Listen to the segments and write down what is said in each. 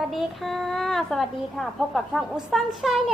วัสดีค่ะ สวัสดีค่ะ พบกับช่องอุซังชาแน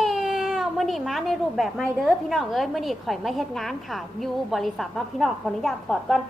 ลมื่อนี้มาในรูปแบบใหม่เด้อพี่น้องเอ้ยมื่อนี้ข่อยไม่เฮ็ดงานค่ะ อยู่บริษัทเนาะพี่น้องขออนุญาตถอดก่อน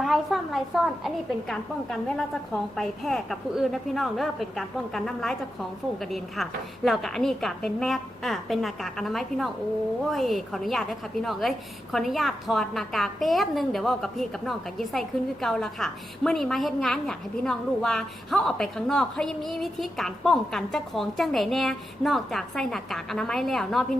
ลายซ้ำลายซ่อน อันนี้เป็นการป้องกันเวลาเจ้าของไปแพร่กับผู้อื่นนะพี่น้องเด้อเป็นการป้องกันน้ำลายเจ้าของฝูงกระเด็นค่ะ แล้วก็อันนี้ก็เป็นแมสอ่าเป็นหน้ากากอนามัยพี่น้องโอ้ยขออนุญาตนะคะพี่น้องเอ้ยขออนุญาตถอดหน้ากากแป๊บหนึงเดี๋ยวเว่ากับพี่กับน้องกับยิ่ใส่ขึ้นคือเก่าละค่ะเมื่อนี้มาเฮ็ดงานอยากให้พี่น้องรู้ว่าเขาออกไปข้างนอกเขายังมีวิธีการป้องกันเจ้าของจังใดแน่ นอกจากใส่หน้ากากอนามัยแล้วนาะพี่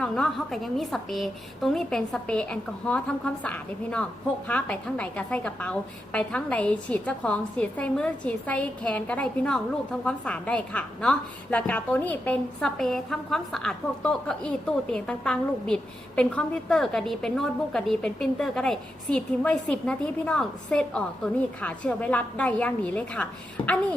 น้องเนาะเขาก็ยังมีสเปรย์ตรงนี้เป็นสเปรย์แอลกอฮอล์ทำความสะอาดเลยพี่น้องพกพาไปทั้งใดก็ใส่กระเป๋าไปทั้งใดฉีดเจ้าของฉีดใส่มือฉีดใส่แขนก็ได้พี่น้องลูกทำความสะอาดได้ค่ะเนาะแล้วก็ตัวนี้เป็นสเปรย์ทำความสะอาดพวกโต๊ะเก้าอี้ตู้เตียงต่าง ๆ ลูกบิด เป็นคอมพิวเตอร์ก็ดีเป็นโน้ตบุ๊กก็ดีเป็นปรินเตอร์ก็ได้สีดทิ้งไว้ 10 นาทีพี่น้องเซตออกตัวนี้ค่ะเชื้อไวรัสได้ย่างดีเลยค่ะ อันนี้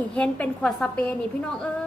เห็นเป็นขวดสเปรย์นี่พี่น้องเอ้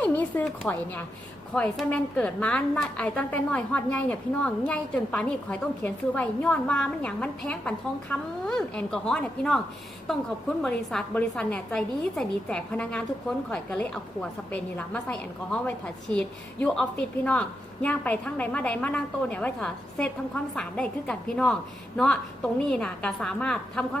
ยมีซื้อข่อยเนี่ย ข่อยซะแมนเกิดมาไอ้ตั้งแต่น้อยฮอดใหญ่เนี่ยพี่น้องใหญ่จนป่านนี้ข่อยต้องเขียนซื้อไว้ย้อนว่ามันหยังมันแพงปันทองคำแอลกอฮอล์เนี่ยพี่น้องต้องขอบคุณบริษัทบริษัทเนี่ยใจดีใจดีแจกพนักงานทุกคนข่อยก็เลยเอาขวดสเปรย์นี่ละมาใส่แอลกอฮอล์ไว้ถัดฉีดอยู่ออฟฟิศพี่น้องย่างไปทั้งใดมาใดมานั่งโตเนี่ยไว้ถัดเซตทำความสะอาดได้คือกันพี่น้องเนาะตรงนี้นะก็สามารถทำควา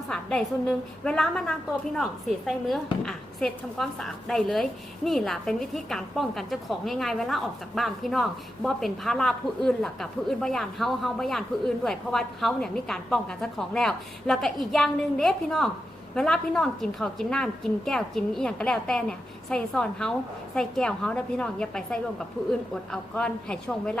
มสะอาดได้ส่วนหนึ่งเวลามานั่งโตพี่น้องสีใส่มืออะ เซตทำความสะอาดได้เลย นี่แหละเป็นวิธีการป้องกันเจ้าของง่ายๆเวลาออกจากบ้านพี่น้องบ่เป็นภาระผู้อื่นหลักกับผู้อื่นบ่ยานเฮาเฮาบ่ยานผู้อื่นด้วยเพราะว่าเฮาเนี่ยมีการป้องกันเจ้าของแล้ว แล้วก็อีกอย่างหนึ่งเด้พี่น้องเวลาพี่น้องกินข้าวกินน้ำกินแก้วกินอีหยังก็แล้วแต่เนี่ยใส่ซ่อนเฮาใส่แก้วเฮาเด้อพี่น้องอย่าไปใส่รวมกับผู้อื่นอดเอาก้อนให้ช่วงเวล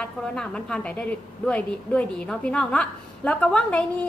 าโควิดมันผ่านไปได้ด้วยดีด้วยดีเนาะพี่น้องเนาะแล้วก็ว่างใดนี้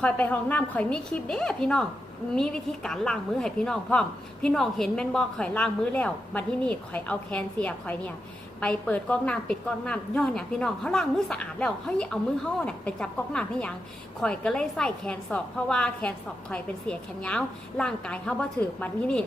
คอยไปห้องน้ำคอยมีคลิปเด้พี่น้อง มีวิธีการล้างมือให้พี่น้องพร้อม พี่น้องเห็นแม่นบอกข่อยล้างมือแล้วมาที่นี่ข่อยเอาแคนเซียข่อยเนี่ยไปเปิดก๊อกน้ำปิดก๊อกน้ำย้อนเนี่ยพี่น้องเขาล้างมือสะอาดแล้วเขาเอามือเขาเนี่ยไปจับก๊อกน้ำให้ยังข่อยก็เลยใส่แขนศอกเพราะว่าแขนศอกข่อยเป็นเสียแขนยาวร่างกายเขาบ่ถือบัดนี้นี่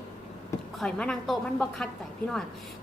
ข่อยมานั่งโต๊ะมันบ่คักใจพี่น้อง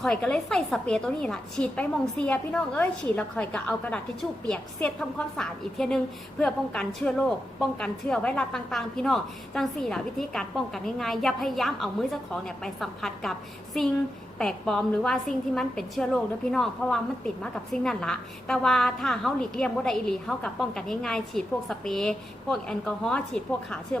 ข่อยก็เลยใส่สเปรย์ตัวนี้ล่ะ ฉีดไปมองเซียพี่น้องเอ้ยฉีดแล้วข่อยก็เอากระดาษทิชชู่เปียกเซ็ตทำความสะอาดอีกเทียนึง เพื่อป้องกันเชื้อโรคป้องกันเชื้อไวรัสต่างๆ พี่น้องจังสี่ล่ะวิธีการป้องกันง่ายๆอย่าพยายามเอามือเจ้าของเนี่ยไปสัมผัสกับสิ่งแปลกปลอมหรือว่าสิ่งที่มันเป็นเชื้อโรคเด้อพี่น้องเพราะว่ามันติดมากับสิ่งนั้นละแต่ว่าถ้าเฮาหลีกเลี่ยงบ่ได้อีหลีเฮากับป้องกันง่ายๆฉีดพวกสเปรย์พวกแอลกอฮอล์ฉีดพวกขาเชื้อ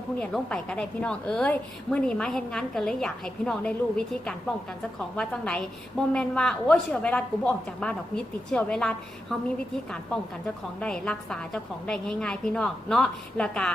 พวกเนี้ยลงไปก็ได้พี่น้องเอ้ยเมื้อนี้มาเฮ็ดงานกันเลยอยากให้พี่น้องได้รู้วิธีการป้องกันเจ้าของว่าจังไดบ่แม่นว่าโอ้เชื้อไวรัสกูบ่ออกจากบ้านดอกกูยึดติดเชื้อไวรัสเฮามีวิธีการป้องกันเจ้าของได้รักษาเจ้าของได้ง่าย ๆ พี่น้องเนาะแล้วก็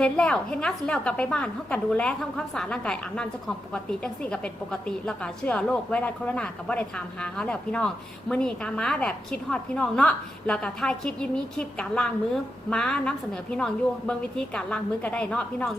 สร็จแล้วเฮ็ดงานเสร็จแล้วกลับไปบ้านเขาก็ดูแลทำความสะอาดร่างกายอาบน้ำเจ้าของปกติจังสี่ก็เป็นปกติแล้วก็เชื่อโรคไวรัสโคโรนาก็บ่ได้ถามหาเขาแล้วพี่น้องมื้อนี้ก็มาแบบคิดฮอดพี่น้องเนาะแล้วก็ถ่ายคลิปยิ้มีคลิปการล้างมือมานํเสนอพี่น้องอยู่เบิ่งวิธีการล้างมือก็ได้เนาะพี่น้อง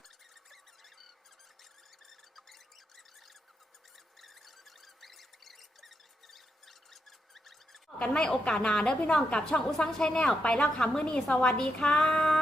กันไม่โอกาสนาเด้อพี่น้องกับช่องอุซังชแนลไปแล้วค่ะมื้อนี้สวัสดีค่ะ